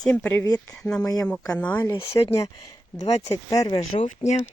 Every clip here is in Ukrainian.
Всім привіт на моєму каналі. Сьогодні 21 жовтня.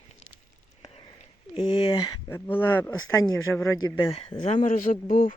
І була останній вже вроді би заморозок був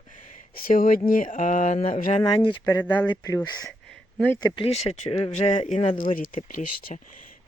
сьогодні, а вже на ніч передали плюс. Ну і тепліше вже і на дворі тепліше.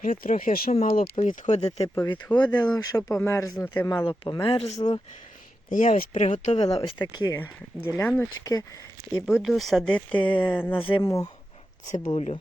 Вже трохи що мало повідходити, повідходило, що померзнути, мало померзло. Я ось приготувала ось такі діляночки і буду садити на зиму цибулю.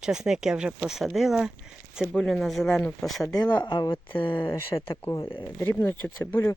Часник я вже посадила, цибулю на зелену посадила, а от е, ще таку дрібну цю цибулю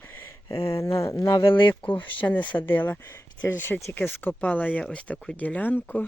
е, на, на велику ще не садила. Це ще тільки скопала я ось таку ділянку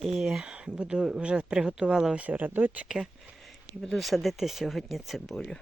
і буду вже приготувала ось радочки і буду садити сьогодні цибулю.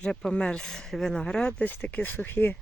Вже померз виноград, ось такі сухі.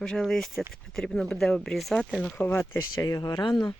Вже листя потрібно буде обрізати, але ховати ще його рано,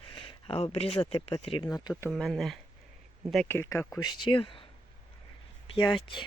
а обрізати потрібно. Тут у мене декілька кущів, п'ять,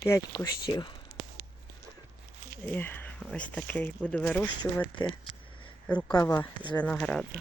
п'ять кущів. І ось такий буду вирощувати рукава з винограду.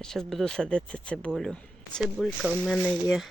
Зараз буду садити цибулю. Цибулька у мене є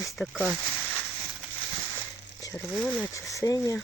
ось така червона чи синя.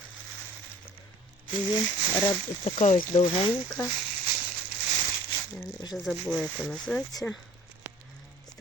І є така ось довгенька. Я вже забула, як вона називається.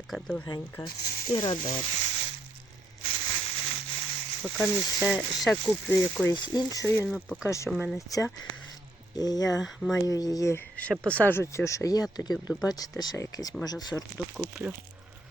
Така довгенька. І радар. Поки мені ще, ще куплю якоїсь іншої, але поки що в мене ця. І я маю її, ще посаджу цю, що є, а тоді буду бачити, ще якийсь може сорт докуплю.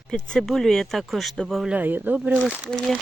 Під цибулю я також додаю добриво своє,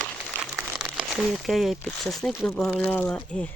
це яке я і під часник додавала, і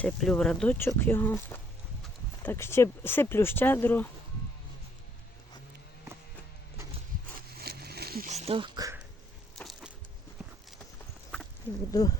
сиплю в радочок його. Так ще сиплю щедро. Ось так. І буду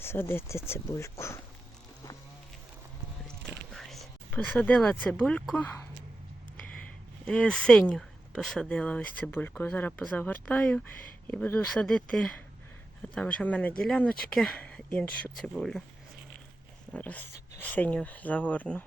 садити цибульку. Так ось. Посадила цибульку. Е, Синю посадила ось цибульку. Зараз позагортаю і буду садити. А там вже в мене діляночки, іншу цибулю. Зараз синю загорну.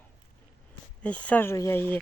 Десь сажу я її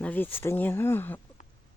на відстані, ну,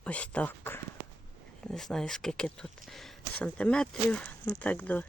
ось так. Не знаю, скільки тут сантиметрів, ну так до,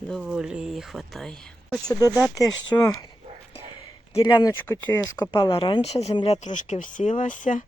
доволі її вистачає. Хочу додати, що діляночку цю я скопала раніше, земля трошки всілася,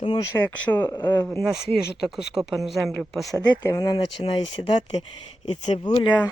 тому що якщо е, на свіжу таку скопану землю посадити, вона починає сідати і цибуля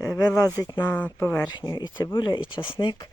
е, вилазить на поверхню. І цибуля, і часник.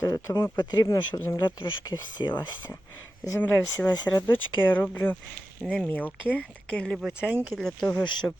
То- Тому потрібно, щоб земля трошки всілася. Земля всілася рядочки, я роблю не мілкі, такі глибоченькі, для того, щоб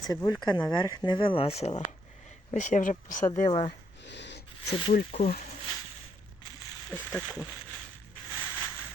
цибулька наверх не вилазила. Ось я вже посадила цибульку ось таку.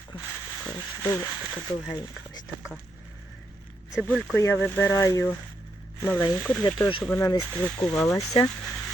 Така, така довгенька, ось така. Цибульку я вибираю маленьку, для того, щоб вона не стрілкувалася.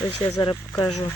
Ось я зараз покажу.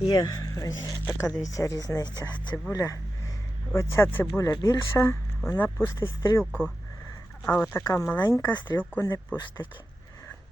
Є ось така дивіться різниця. Цибуля. Оця цибуля більша, вона пустить стрілку. А отака маленька стрілку не пустить.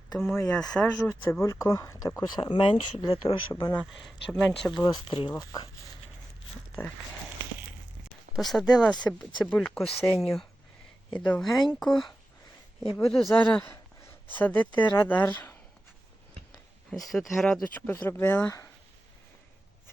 Тому я саджу цибульку таку меншу, для того, щоб вона, щоб менше було стрілок. Так. Посадила цибульку синю і довгеньку. І буду зараз садити радар. Ось тут градочку зробила.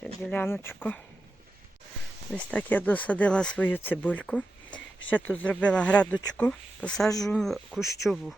Цю діляночку. Ось так я досадила свою цибульку. Ще тут зробила градочку, посаджу кущову.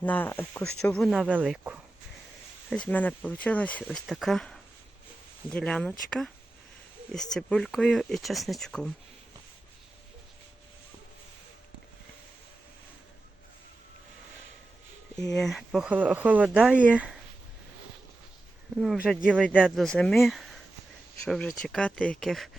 На кущову на велику. Ось в мене вийшла ось така діляночка із цибулькою і часничком. І похоло- холодає. Ну, вже діло йде до зими. Що вже чекати, яких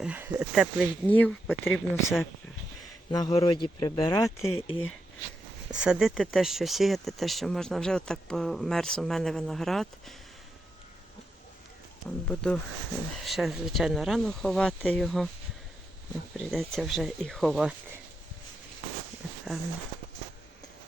е, теплих днів потрібно все на городі прибирати і садити те, що сіяти, те, що можна. Вже отак померз у мене виноград. Буду е, ще, звичайно, рано ховати його. Ну, Прийдеться вже і ховати. Напевно.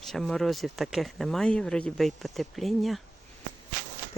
Ще морозів таких немає, вроді би і потепління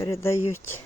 передають.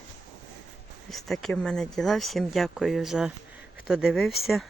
Ось такі в мене діла. Всім дякую за хто дивився.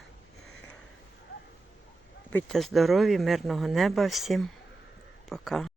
Будьте здорові, мирного неба всім. Пока.